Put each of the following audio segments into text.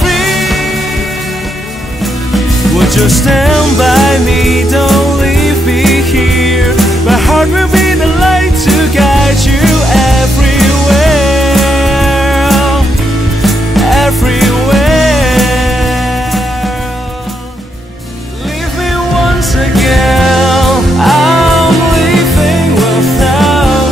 Free, would you stand by me?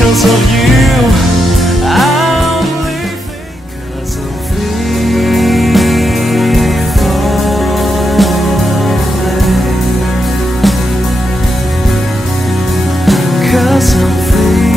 Because of you. I'm leaving 'cause I'm free falling. Cause I'm free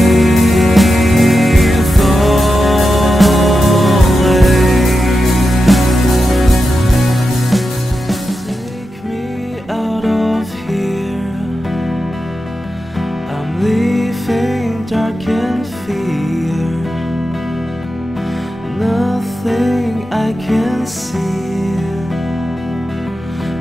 see.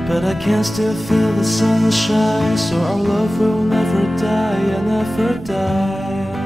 But I can still feel the sunshine, so our love will never die and never die.